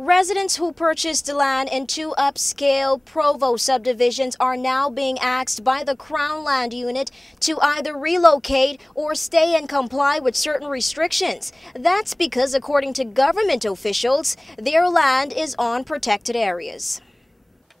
Residents who purchased land in two upscale Provo subdivisions are now being asked by the Crown Land Unit to either relocate or stay and comply with certain restrictions. That's because, according to government officials, their land is on protected areas.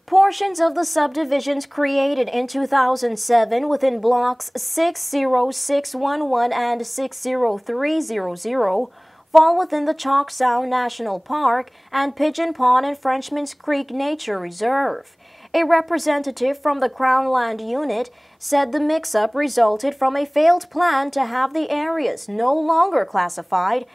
Portions of the subdivisions created in 2007 within blocks 60611 and 60300 fall within the Chalk Sound National Park and Pigeon Pond and Frenchman's Creek Nature Reserve. A representative from the Crown Land Unit said the mix-up resulted from a failed plan to have the areas no longer classified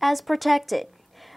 as protected.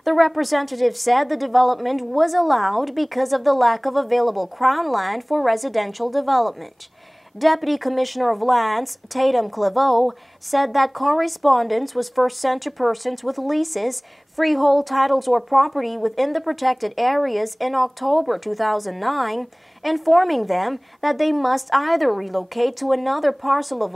The representative said the development was allowed because of the lack of available Crown land for residential development. Deputy Commissioner of Lands, Tatum Claveau, said that correspondence was first sent to persons with leases, freehold titles, or property within the protected areas in October 2009, informing them that they must either relocate to another parcel of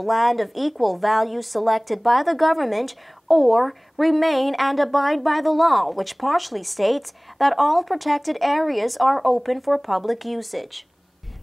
land of equal value selected by the government or remain and abide by the law, which partially states that all protected areas are open for public usage.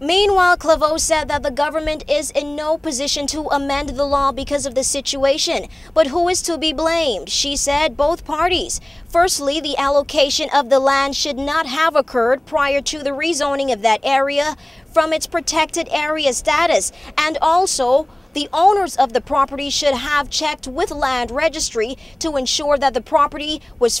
Meanwhile, Claveau said that the government is in no position to amend the law because of the situation. But who is to be blamed? She said both parties. Firstly, the allocation of the land should not have occurred prior to the rezoning of that area from its protected area status. And also, the owners of the property should have checked with land registry to ensure that the property was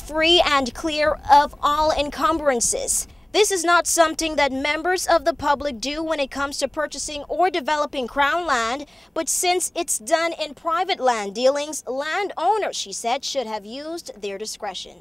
free and clear of all encumbrances. This is not something that members of the public do when it comes to purchasing or developing crown land, but since it's done in private land dealings, landowners, she said, should have used their discretion.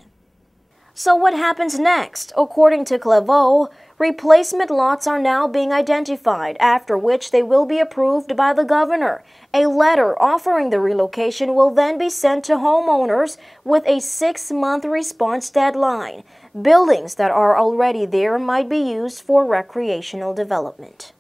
So what happens next? According to Claveau, replacement lots are now being identified, after which they will be approved by the governor. A letter offering the relocation will then be sent to homeowners with a six-month response deadline. Buildings that are already there might be used for recreational development.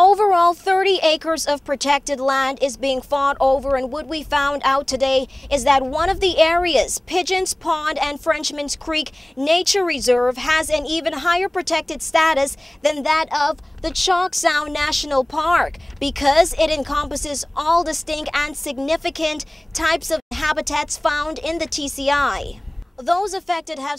Overall, 30 acres of protected land is being fought over, and what we found out today is that one of the areas, Pigeons Pond and Frenchman's Creek Nature Reserve, has an even higher protected status than that of the Chalk Sound National Park because it encompasses all distinct and significant types of habitats found in the TCI. Those affected have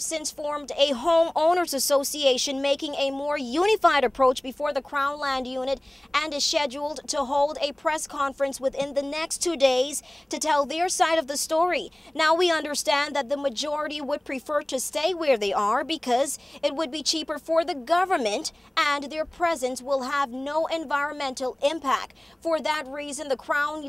since formed a homeowners association making a more unified approach before the Crown Land Unit and is scheduled to hold a press conference within the next two days to tell their side of the story. Now we understand that the majority would prefer to stay where they are because it would be cheaper for the government and their presence will have no environmental impact. For that reason, the Crown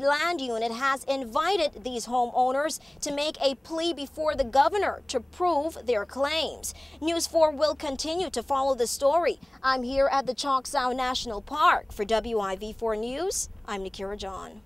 Land Unit has invited these homeowners to make a plea before the governor to prove their claims. News 4 will continue to follow the story. I'm here at the Chalk Sound National Park. For WIV4 News, I'm Nikira John.